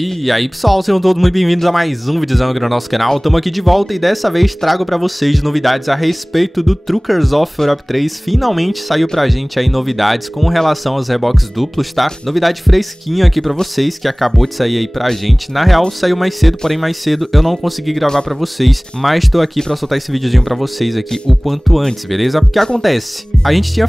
E aí pessoal, sejam todos muito bem-vindos a mais um vídeo aqui no nosso canal. Estamos aqui de volta e dessa vez trago para vocês novidades a respeito do Truckers of Europe 3. Finalmente saiu pra gente aí novidades com relação aos reboques duplos, tá? Novidade fresquinha aqui para vocês que acabou de sair aí pra gente. Na real, saiu mais cedo, porém mais cedo eu não consegui gravar para vocês, mas tô aqui para soltar esse videozinho para vocês aqui o quanto antes, beleza? O que acontece? A gente tinha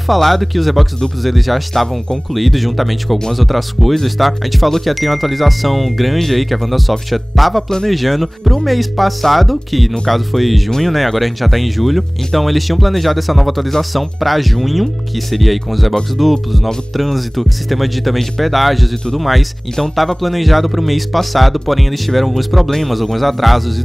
falado que os reboques duplos eles já estavam concluídos juntamente com algumas outras coisas, tá? A gente falou que ia ter uma atualização grande aí que a Vandasoft já estava planejando para o mês passado, que no caso foi junho, né? Agora a gente já está em julho. Então eles tinham planejado essa nova atualização para junho, que seria aí com os reboques duplos, novo trânsito, sistema de também de pedágios e tudo mais. Então estava planejado para o mês passado, porém eles tiveram alguns problemas, alguns atrasos e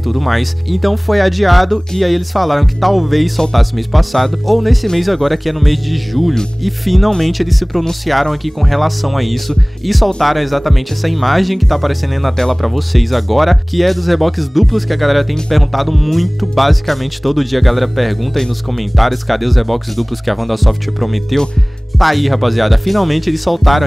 tudo mais. Então foi adiado e aí eles falaram que talvez soltasse mês passado ou nesse mês agora que é no mês de julho. E finalmente eles se pronunciaram aqui com relação a isso e soltaram exatamente essa imagem que está aparecendo aí na tela para vocês agora, que é dos reboques duplos que a galera tem perguntado muito, basicamente todo dia a galera pergunta aí nos comentários, cadê os reboques duplos que a Software prometeu? Tá aí, rapaziada. Finalmente eles soltaram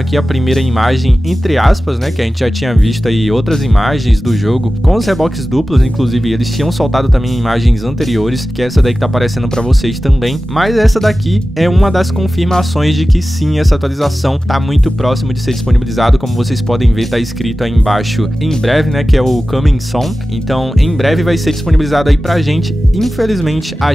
aqui a primeira imagem, entre aspas, né? Que a gente já tinha visto aí outras imagens do jogo com os reboques duplos. Inclusive, eles tinham soltado também imagens anteriores, que é essa daí que tá aparecendo para vocês também. Mas essa daqui é uma das confirmações de que sim, essa atualização tá muito próximo de ser disponibilizado. Como vocês podem ver, tá escrito aí embaixo em breve, né? Que é o Coming Soon. Então, em breve vai ser disponibilizado aí pra gente. Infelizmente, a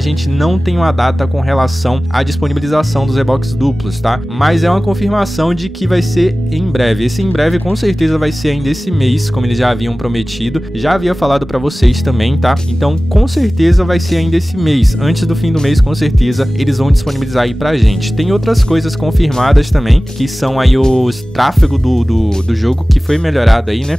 gente não tem uma data com relação à disponibilização dos reboques duplos, tá? Mas é uma confirmação de que vai ser em breve. Esse em breve com certeza vai ser ainda esse mês, como eles já haviam prometido. Já havia falado para vocês também, tá? Então, com certeza vai ser ainda esse mês. Antes do fim do mês, com certeza, eles vão disponibilizar aí pra gente. Tem outras coisas confirmadas também, que são aí os tráfego do, do, do jogo que foi melhorado aí, né?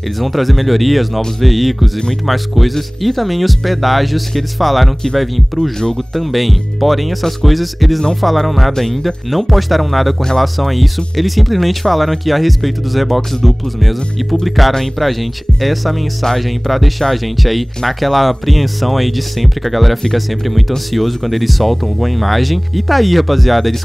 Eles vão trazer melhorias, novos veículos e muito mais coisas. E também os pedágios que eles falaram que vai vir pro jogo também. Porém, essas coisas eles não falaram nada ainda, não postaram nada com relação a isso. Eles simplesmente falaram aqui a respeito dos reboques duplos mesmo e publicaram aí pra gente essa mensagem pra deixar a gente aí naquela apreensão aí de sempre, que a galera fica sempre muito ansioso quando eles soltam alguma imagem. E tá aí, rapaziada, eles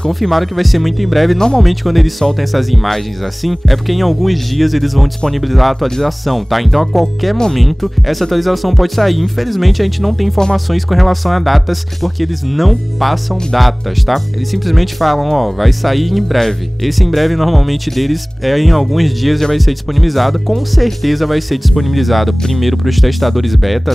confirmaram que vai ser muito em breve. Normalmente quando eles soltam essas imagens assim, é porque em alguns dias eles vão disponibilizar a atualização, tá? Então a qualquer momento essa atualização pode sair. Infelizmente a gente não tem informações com relação a datas, porque eles não passam datas, tá? Eles simplesmente falam, ó, vai sair sair em breve. Esse em breve normalmente deles é em alguns dias já vai ser disponibilizado. Com certeza vai ser disponibilizado primeiro para os testadores beta,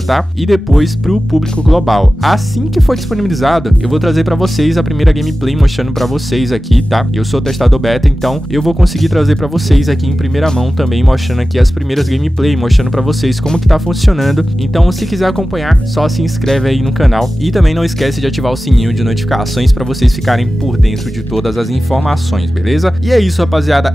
tá? E depois para o público global. Assim que for disponibilizado, eu vou trazer para vocês a primeira gameplay mostrando para vocês aqui, tá? Eu sou testador beta, então eu vou conseguir trazer para vocês aqui em primeira mão também mostrando aqui as primeiras gameplay, mostrando para vocês como que tá funcionando. Então, se quiser acompanhar, só se inscreve aí no canal e também não esquece de ativar o sininho de notificações para vocês ficarem por dentro de todas as informações informações, beleza? E é isso, rapaziada.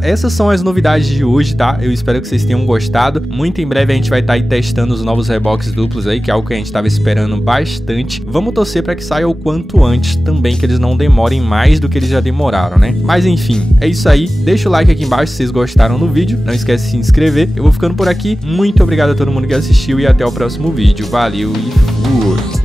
Essas são as novidades de hoje, tá? Eu espero que vocês tenham gostado. Muito em breve a gente vai estar tá aí testando os novos reboques duplos aí, que é algo que a gente estava esperando bastante. Vamos torcer para que saia o quanto antes também, que eles não demorem mais do que eles já demoraram, né? Mas enfim, é isso aí. Deixa o like aqui embaixo se vocês gostaram do vídeo. Não esquece de se inscrever. Eu vou ficando por aqui. Muito obrigado a todo mundo que assistiu e até o próximo vídeo. Valeu e fui!